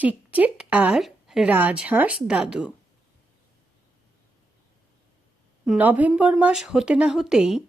চিকচিক আর রাজহাঁস দাদু। নভেম্বর মাস হতে না হতেই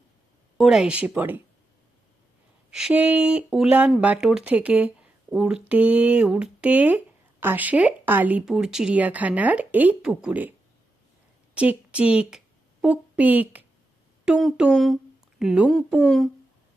ওরা এসে পড়ে। সেই উলান বাটোর থেকে উড়তে উড়তে আসে আলিপুর চিড়িয়াখানার এই পুকুরে। চিকচিক, পুকপিক, টুংটুং, লুংপুং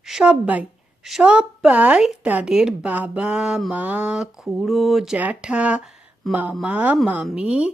সবাই সবাই তাদের বাবা, মা, খুড়ো, জ্যাঠা, মামা, মামি,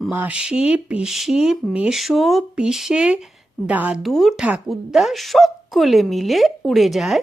মাসি, পিসি মেশো পিসে, দাদু, ঠাকুরদা সকলে মিলে উড়ে যায়।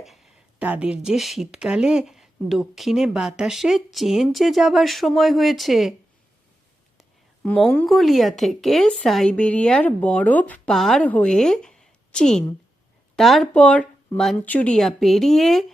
তাদের যে শীতকালে দক্ষিণে বাতাসে চেঞ্চে যাবার সময় হয়েছে। মঙ্গোলিয়া থেকে সাইবেরিয়ার বরফ পার হয়ে চীন, তারপর মাঞ্চুরিয়া পেরিয়ে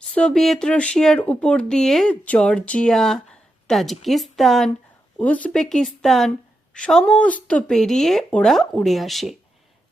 সোভিয়েত রাশিয়ার উপর দিয়ে জর্জিয়া, তাজিকিস্তান, উজবেকিস্তান সমস্ত পেরিয়ে ওরা উড়ে আসে।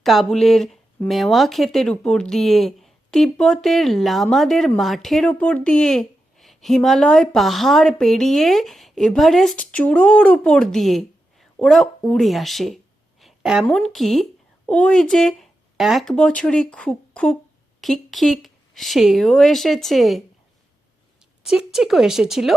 কাবুলের মেওয়া ক্ষেতের উপর দিয়ে, তিব্বতের লামাদের মাঠের ওপর দিয়ে, হিমালয় পাহাড় পেরিয়ে, এভারেস্ট চূড়োর উপর দিয়ে ওরা উড়ে আসে। এমনকি ওই যে এক বছরই খুক খুক খিক সেও এসেছে। চিকচিকও এসেছিল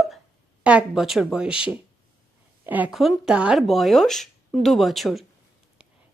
এক বছর বয়সে। এখন তার বয়স দু বছর।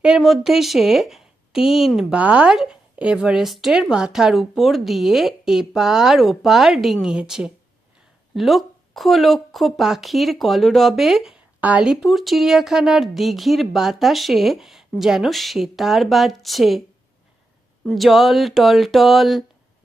এর মধ্যেই সে তিনবার এভারেস্টের মাথার উপর দিয়ে এপার ওপার ডিঙিয়েছে। লক্ষ লক্ষ পাখির কলরবে আলিপুর চিড়িয়াখানার দিঘির বাতাসে যেন সেতার বাজছে। জল, টল টল,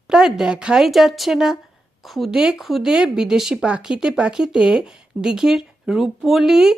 প্রায় দেখাই যাচ্ছে না। খুদে খুদে বিদেশি পাখিতে পাখিতে দিঘির রূপলি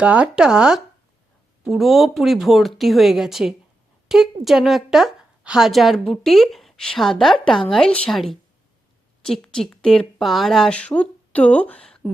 গাটা পুরোপুরি ভর্তি হয়ে গেছে। ঠিক যেন একটা হাজার বুটি সাদা টাঙ্গাইল শাড়ি। চিকচিকদের পাড়া শুদ্ধ,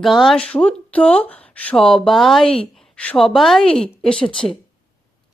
গা শুদ্ধ, সবাই সবাই এসেছে।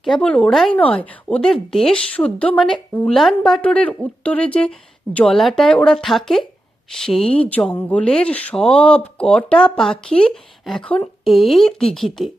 কেবল ওরাই নয়, ওদের দেশ শুদ্ধ মানে উলান বাটরের উত্তরে যে জলাটায় ওরা থাকে, সেই জঙ্গলের সব কটা পাখি এখন এই দিঘিতে।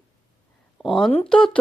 অন্তত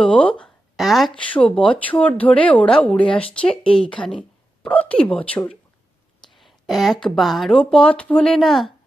একশো বছর ধরে ওরা উড়ে আসছে এইখানে, প্রতি বছর। একবারও পথ ভোলে না।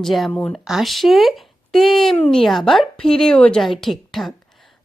যেমন আসে, তেমনি আবার ফিরেও যায় ঠিকঠাক।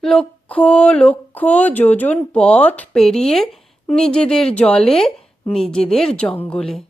লক্ষ লক্ষ লক্ষ যোজন পথ পেরিয়ে নিজেদের জলে, নিজেদের জঙ্গলে।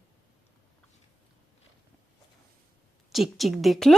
চিকচিক দেখল,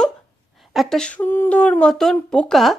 একটা সুন্দর মতন পোকা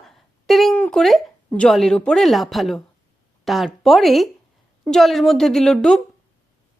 টিরিং করে জলের ওপরে লাফালো। তারপরেই জলের মধ্যে দিল ডুব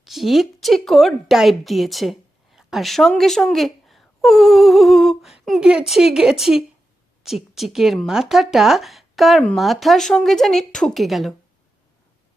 চিকচিকও ডাইভ দিয়েছে। আর সঙ্গে সঙ্গে উ গেছি গেছি। চিকচিকের মাথাটা কার মাথার সঙ্গে জানি ঠুকে গেল।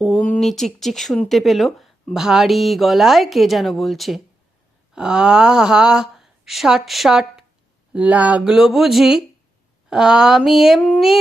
অমনি চিকচিক শুনতে পেল, ভারী গলায় কে যেন বলছে, আহা ষাট ষাট লাগল বুঝি, আমি এমনি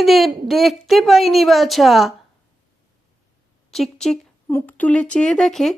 দেখতে পাইনি বাছা। চিকচিক মুখ তুলে চেয়ে দেখে,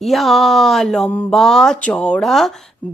ইয়া, লম্বা, চওড়া,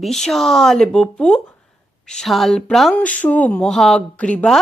বিশাল বপু, শালপ্রাংশু মহাগ্রীবা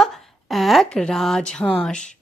এক রাজহাঁস।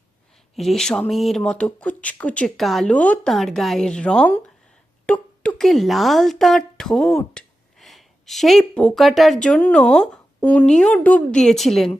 রেশমের মতো কুচকুচে কালো তার গায়ের রং, টুকটুকে লাল তার ঠোঁট। সেই পোকাটার জন্য উনিও ডুব দিয়েছিলেন।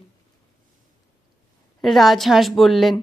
রাজহাঁস বললেন,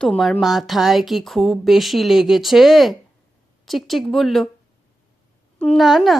তোমার মাথায় কি খুব বেশি লেগেছে? চিকচিক বলল, না না।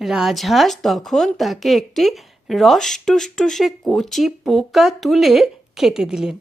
রাজহাঁস তখন তাকে একটি রস টুসটুসে কচি পোকা তুলে খেতে দিলেন।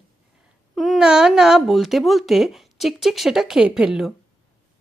না না, বলতে বলতে চিকচিক সেটা খেয়ে ফেলল।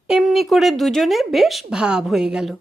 এমনি করে দুজনে বেশ ভাব হয়ে গেল।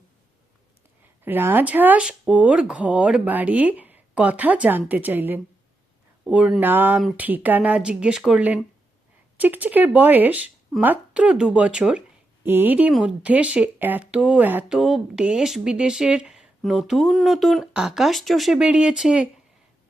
রাজহাঁস ওর ঘর বাড়ি কথা জানতে চাইলেন। ওর নাম, ঠিকানা জিজ্ঞেস করলেন। চিকচিকের বয়স মাত্র দু বছর। এরই মধ্যে সে এত এত দেশ বিদেশের নতুন নতুন আকাশ চষে বেরিয়েছে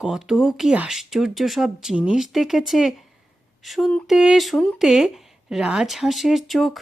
কত কি আশ্চর্য সব জিনিস দেখেছে। শুনতে শুনতে রাজহাঁসের চোখ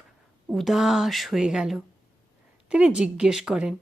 উদাস হয়ে গেল। তিনি জিজ্ঞেস করেন,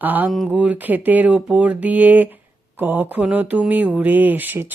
আঙ্গুর ক্ষেতের ওপর দিয়ে কখনো তুমি উড়ে এসেছ?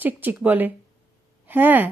চিকচিক বলে হ্যাঁ।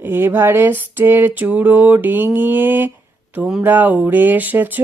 এভারেস্টের চূড়ো ডিঙিয়ে তোমরা উড়ে এসেছ?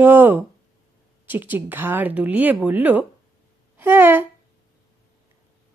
চিকচিক ঘাড় দুলিয়ে বলল হ্যাঁ।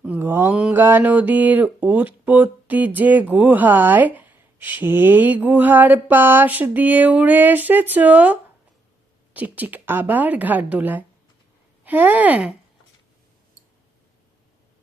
গঙ্গা নদীর উৎপত্তি যে গুহায়, সেই গুহার পাশ দিয়ে উড়ে এসেছ? চিকচিক আবার ঘাড় দোলায় হ্যাঁ।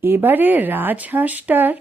এবারে রাজহাঁসটার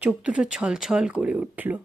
চোখ দুটো ছলছল করে উঠল।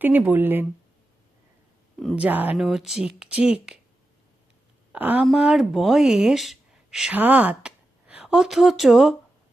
তিনি বললেন জানো চিকচিক আমার বয়স সাত, অথচ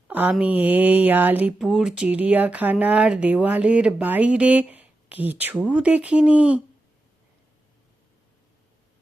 আমি এই আলিপুর চিড়িয়াখানার দেওয়ালের বাইরে কিছু দেখিনি।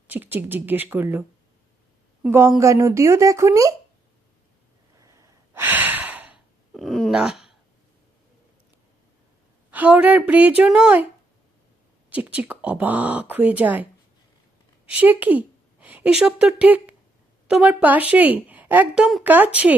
চিকচিক জিজ্ঞেস করল, গঙ্গা নদীও দেখনি? না। হাওড়ার ব্রিজও নয় চিকচিক অবাক হয়ে যায়। সে কি? এসব তো ঠিক, তোমার পাশেই, একদম কাছে।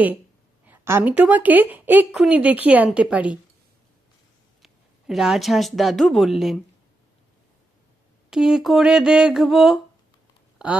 আমি তোমাকে এক্ষুনি দেখিয়ে আনতে পারি। রাজহাঁস দাদু বললেন, কি করে দেখব?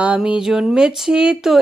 আমি জন্মেছি তো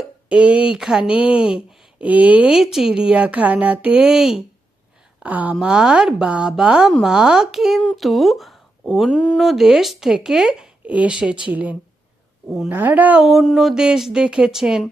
এইখানে এই চিড়িয়াখানাতেই। আমার বাবা মা কিন্তু অন্য দেশ থেকে এসেছিলেন। ওনারা অন্য দেশ দেখেছেন।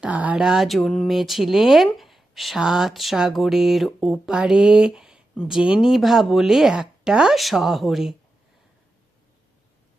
তারা জন্মেছিলেন সাত সাগরের ওপারে, জেনিভা বলে একটা শহরে।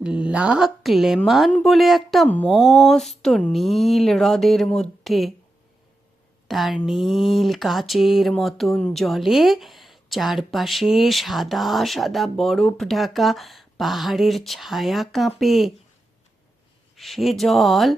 লাক লেমান বলে একটা মস্ত নীল হ্রদের মধ্যে। তার নীল কাচের মতন জলে চারপাশে সাদা সাদা বরফ ঢাকা পাহাড়ের ছায়া কাঁপে। সে জল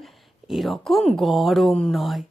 এরকম গরম নয়।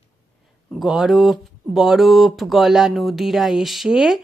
গরফ, বরফ গলা নদীরা এসে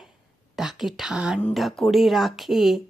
তাকে ঠান্ডা করে রাখে।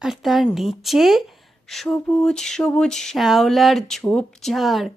আর তার নিচে সবুজ সবুজ শ্যাওলার ঝোপঝাড়,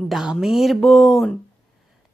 দামের বন।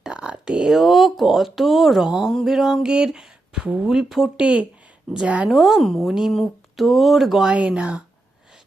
তাতেও কত রং বেরঙের ফুল ফোটে যেন মণিমুক্তোর গয়না।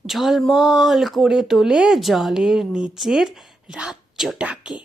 ঝলমল করে তোলে জলের নিচের রাজ্যটাকে।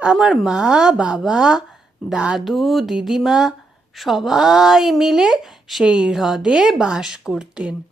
আমার মা, বাবা, দাদু, দিদিমা সবাই মিলে সেই হ্রদে বাস করতেন।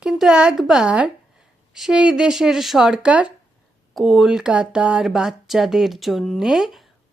কিন্তু একবার সেই দেশের সরকার কলকাতার বাচ্চাদের জন্যে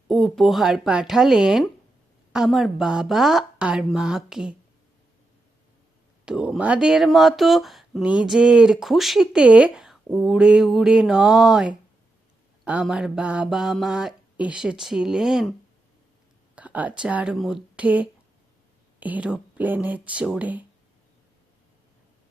উপহার পাঠালেন আমার বাবা আর মাকে। তোমাদের মতো নিজের খুশিতে উড়ে উড়ে নয়। আমার বাবা মা এসেছিলেন খাঁচার মধ্যে এরোপ্লেনে চড়ে।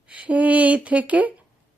সেই থেকে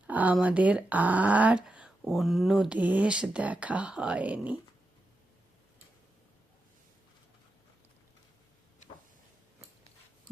আমাদের আর অন্য দেশ দেখা হয়নি।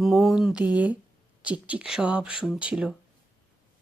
মন দিয়ে চিকচিক সব শুনছিল।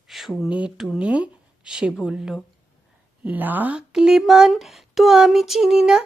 শুনে টুনে সে বলল লাক লেমান তো আমি চিনি না,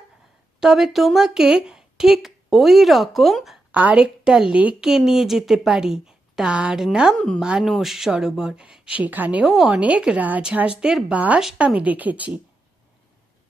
তবে তোমাকে ঠিক ওই রকম আরেকটা লেকে নিয়ে যেতে পারি। তার নাম মানস সরোবর। সেখানেও অনেক রাজহাঁসদের বাস আমি দেখেছি।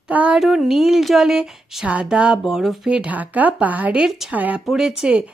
তারও নীল জলে সাদা বরফে ঢাকা পাহাড়ের ছায়া পড়েছে।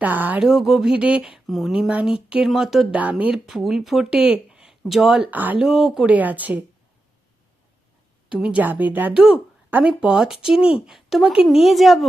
তারও গভীরে মণিমাণিক্যের মতো দামের ফুল ফোটে, জল আলো করে আছে। তুমি যাবে, দাদু? আমি পথ চিনি, তোমাকে নিয়ে যাব।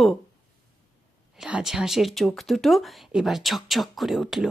রাজহাঁসের চোখ দুটো এবার ছকছক করে উঠল,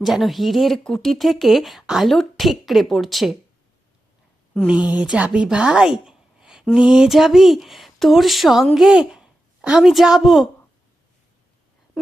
যেন হীরের কুটি থেকে আলো ঠিকরে পড়ছে। নিয়ে যাবি ভাই, নিয়ে যাবি, তোর সঙ্গে আমি যাব।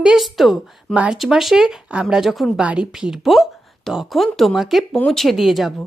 বেশ তো, মার্চ মাসে আমরা যখন বাড়ি ফিরব, তখন তোমাকে পৌঁছে দিয়ে যাব।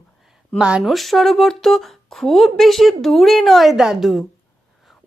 মানস সরোবর তো খুব বেশি দূরে নয়, দাদু।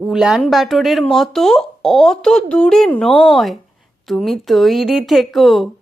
উলান বাটরের মতো অত দূরে নয়, তুমি তৈরি থেকো।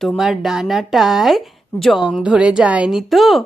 তোমার ডানাটায় জং ধরে যায়নি তো?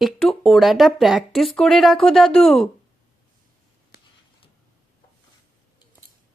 একটু ওড়াটা প্র্যাকটিস করে রাখো, দাদু।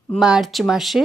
মার্চ মাসে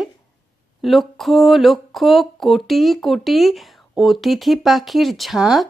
লক্ষ লক্ষ, কোটি কোটি অতিথি পাখির ঝাঁক,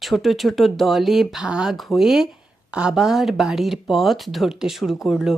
ছোট ছোট দলে ভাগ হয়ে আবার বাড়ির পথ ধরতে শুরু করল।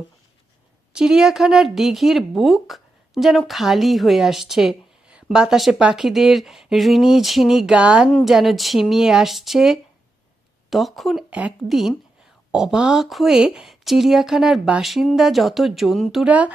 চিড়িয়াখানার দিঘির বুক যেন খালি হয়ে আসছে। বাতাসে পাখিদের ঋণি ঝিনি গান যেন ঝিমিয়ে আসছে। তখন একদিন অবাক হয়ে চিড়িয়াখানার বাসিন্দা যত জন্তুরা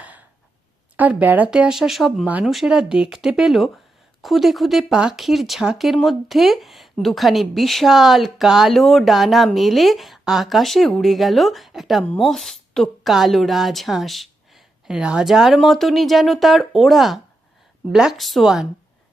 আর বেড়াতে আসা সব মানুষেরা দেখতে পেল খুদে খুদে পাখির ঝাঁকের মধ্যে দুখানি বিশাল কালো ডানা মেলে আকাশে উড়ে গেল একটা মস্ত কালো রাজহাঁস। রাজার মতনই যেন তার ওড়া, ব্ল্যাক সোয়ান,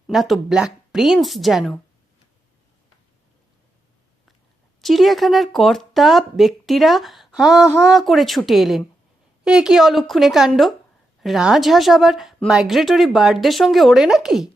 না তো ব্ল্যাক প্রিন্স যেন। চিড়িয়াখানার কর্তা ব্যক্তিরা হাঁ হাঁ করে ছুটে এলেন। এ কি অলক্ষণে কাণ্ড? রাজহাঁস আবার মাইগ্রেটরি বার্ডদের সঙ্গে ওড়ে নাকি?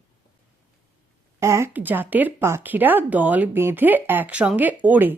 এক জাতের পাখিরা দল বেঁধে একসঙ্গে ওড়ে।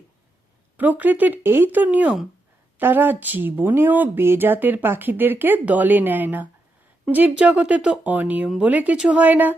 প্রকৃতির এই তো নিয়ম, তারা জীবনেও বেজাতের পাখিদেরকে দলে নেয় না। জীবজগতে তো অনিয়ম বলে কিছু হয় না।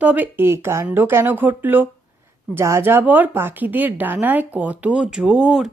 তবে এ কাণ্ড কেন ঘটল? যাযাবর পাখিদের ডানায় কত জোর,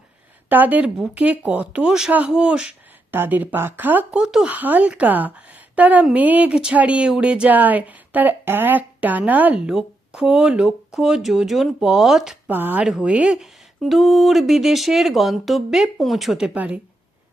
তাদের বুকে কত সাহস তাদের পাখা কত হালকা। তারা মেঘ ছাড়িয়ে উড়ে যায়। তারা এক টানা লক্ষ লক্ষ যোজন পথ পার হয়ে দূর বিদেশের গন্তব্যে পৌঁছতে পারে।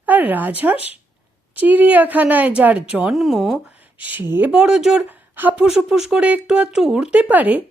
আর রাজহাঁস? চিড়িয়াখানায় যার জন্ম, সে বড় জোর হাফুস হুফুস করে একটু আধটু উড়তে পারে।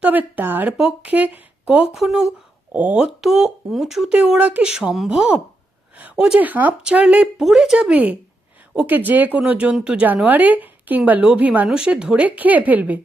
তবে তার পক্ষে কখনো অত উঁচুতে ওড়া কি সম্ভব? ও যে হাঁপ ছাড়লেই পড়ে যাবে। ওকে যে কোনো জন্তু জানোয়ারে কিংবা লোভী মানুষে ধরে খেয়ে ফেলবে।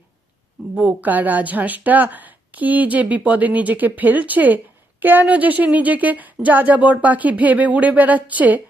বোকা রাজহাঁসটা কি যে বিপদে নিজেকে ফেলছে, কেন যে সে নিজেকে যাযাবর পাখি ভেবে উড়ে বেড়াচ্ছে।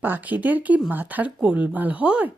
পাখিদের কি মাথার গোলমাল হয়?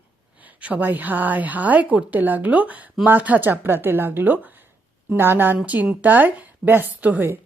সবাই হায় হায় করতে লাগল, মাথা চাপড়াতে লাগল, নানান চিন্তায় ব্যস্ত হয়ে।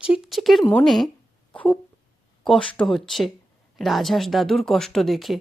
চিকচিকের মনে খুব কষ্ট হচ্ছে। রাজহাঁস দাদুর কষ্ট দেখে।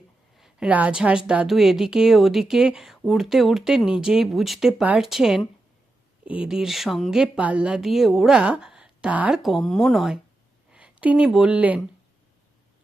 রাজহাঁস দাদু এদিকে ওদিকে উড়তে উড়তে নিজেই বুঝতে পারছেন, এদের সঙ্গে পাল্লা দিয়ে ওড়া তার কম্য নয়। তিনি বললেন,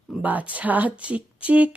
বাছা, চিকচিক,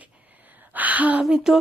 আমি তো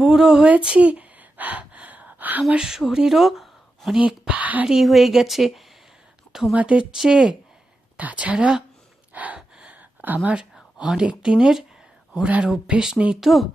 বুড়ো হয়েছি। আমার শরীরও অনেক ভারী হয়ে গেছে। তোমাদের চেয়ে তাছাড়া আমার অনেক দিনের ওড়ার অভ্যেস নেই তো।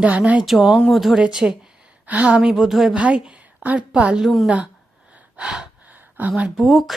ডানায় জংও ধরেছে। আমি বোধহয় ভাই আর পারলুম না। আমার বুক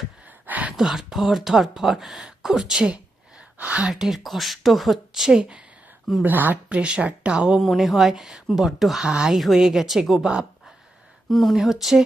ধরফর ধরফর করছে। হার্টের কষ্ট হচ্ছে। ব্লাড প্রেশারটাও মনে হয় বড্ড হাই হয়ে গেছে গো বাপ। মনে হচ্ছে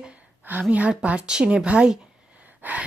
আমি আর পারছি নে ভাই।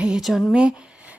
এ জন্মে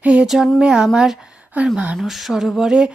এ জন্মে আমার আর মানস সরোবরে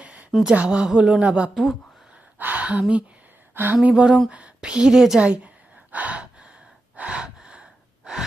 যাওয়া হলো না, বাপু। আমি আমি বরং ফিরে যাই।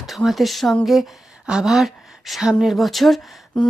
তোমাদের সঙ্গে আবার সামনের বছর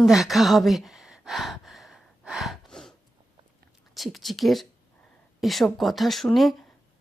দেখা হবে। চিকচিকের এসব কথা শুনে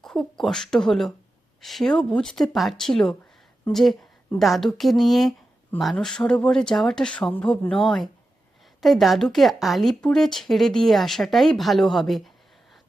খুব কষ্ট হলো। সেও বুঝতে পারছিল যে দাদুকে নিয়ে মানস সরোবরে যাওয়াটা সম্ভব নয়। তাই দাদুকে আলিপুরে ছেড়ে দিয়ে আসাটাই ভালো হবে।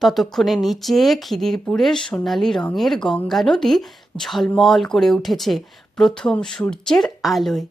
ততক্ষণে নিচে খিদিরপুরের সোনালি রঙের গঙ্গা নদী ঝলমল করে উঠেছে প্রথম সূর্যের আলোয়।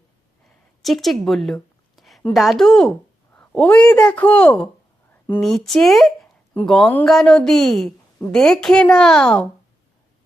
চিকচিক বলল, দাদু, ওই দেখো, নিচে গঙ্গা নদী, দেখে নাও।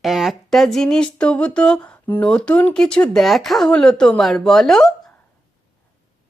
একটা জিনিস তবু তো নতুন কিছু দেখা হলো তোমার, বলো?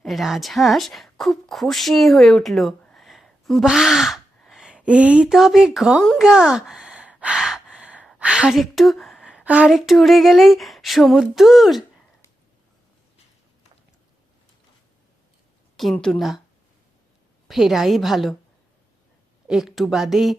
রাজহাঁস খুব খুশি হয়ে উঠল। বাহ, এই তবে গঙ্গা। আর একটু আর একটু উড়ে গেলেই সমুদ্র কিন্তু না, ফেরাই ভালো। একটু বাদেই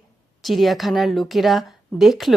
চিড়িয়াখানার লোকেরা দেখল,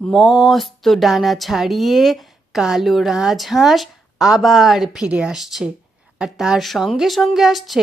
মস্ত ডানা ছাড়িয়ে কালো রাজহাঁস আবার ফিরে আসছে। আর তার সঙ্গে সঙ্গে আসছে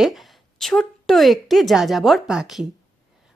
ছোট্ট একটি যাযাবর পাখি।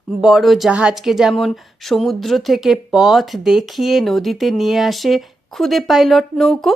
বড় জাহাজকে যেমন সমুদ্র থেকে পথ দেখিয়ে নদীতে নিয়ে আসে খুদে পাইলট নৌকো,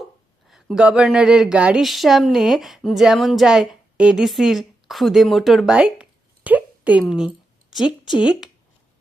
গভর্নরের গাড়ির সামনে যেমন যায় এডিসির খুদে মোটর বাইক, ঠিক তেমনি চিকচিক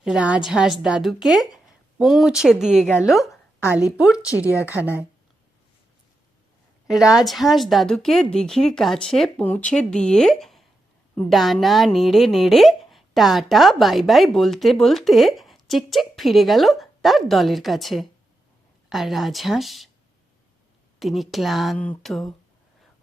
রাজহাঁস দাদুকে পৌঁছে দিয়ে গেল আলিপুর চিড়িয়াখানায়। রাজহাঁস দাদুকে দিঘির কাছে পৌঁছে দিয়ে ডানা নেড়ে নেড়ে টাটা, বাই বাই বলতে বলতে চিকচিক ফিরে গেল তার দলের কাছে। আর রাজহাঁস, তিনি ক্লান্ত,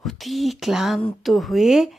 অতি ক্লান্ত হয়ে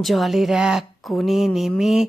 জলের এক কোণে নেমে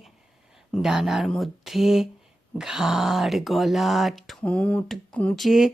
ডানার মধ্যে ঘাড়, গলা, ঠোঁট গুঁজে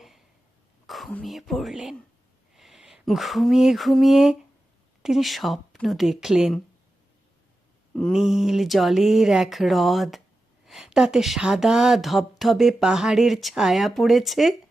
ঘুমিয়ে পড়লেন। ঘুমিয়ে ঘুমিয়ে তিনি স্বপ্ন দেখলেন। নীল জলের এক হ্রদ, তাতে সাদা ধবধবে পাহাড়ের ছায়া পড়েছে।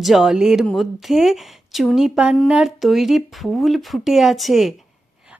জলের মধ্যে চুনি পান্নার তৈরি ফুল ফুটে আছে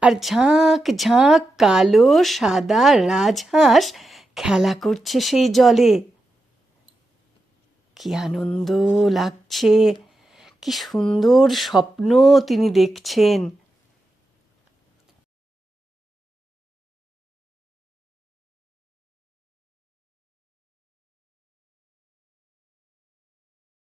আর ঝাঁক ঝাঁক কালো সাদা রাজহাঁস খেলা করছে সেই জলে। কি আনন্দ লাগছে কি সুন্দর স্বপ্ন তিনি দেখছেন।